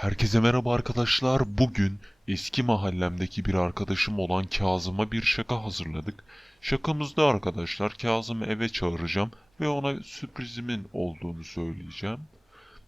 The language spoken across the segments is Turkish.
Herkese merhaba arkadaşlar. Bugün eski mahallemdeki bir arkadaşım olan Kazım'a bir şaka hazırladık. Şakamızda arkadaşlar Kazım'ı eve çağıracağım ve ona sürprizimin olduğunu söyleyeceğim.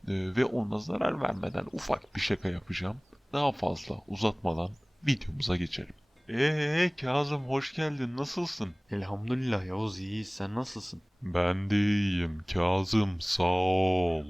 Ee, ve ona zarar vermeden ufak bir şaka yapacağım. Daha fazla uzatmadan videomuza geçelim. Eee Kazım hoş geldin. Nasılsın? Elhamdülillah Yavuz iyi sen nasılsın? Ben de iyiyim Kazım sağ ol.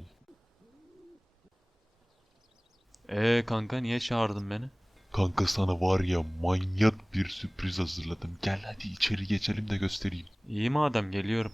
Ee kanka niye çağırdın beni? Kanka sana var ya manyak bir sürpriz hazırladım. Gel hadi içeri geçelim de göstereyim. İyi madem geliyorum.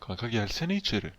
Kanka gelsene içeri.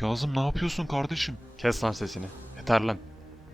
Kazım ne yapıyorsun kardeşim? Kes lan sesini. Yeter lan.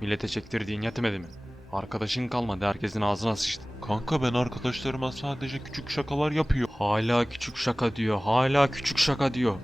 Millete çektirdiğin yetmedi mi? Arkadaşın kalmadı herkesin ağzına sıçtı. Kanka ben arkadaşlarıma sadece küçük şakalar yapıyor. Hala küçük şaka diyor hala küçük şaka diyor.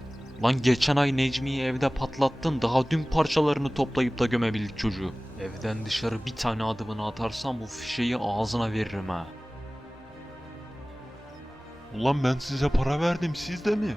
Lan geçen ay Necmi'yi evde patlattın daha dün parçalarını toplayıp da gömebildik çocuğu. Evden dışarı bir tane adımını atarsan bu fişeyi ağzına veririm ha. Ulan ben size para verdim siz de mi?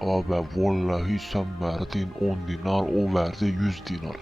Abi vallahi sen verdin 10 dinar o verdi 100 dinar.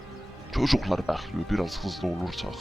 Çocuklar bekliyor biraz hızlı olursak.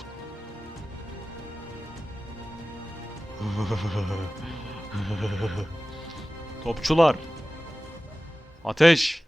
Topçular. Ateş.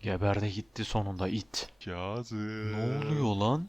Geberdi gitti sonunda it. Kazım. Ne oluyor lan?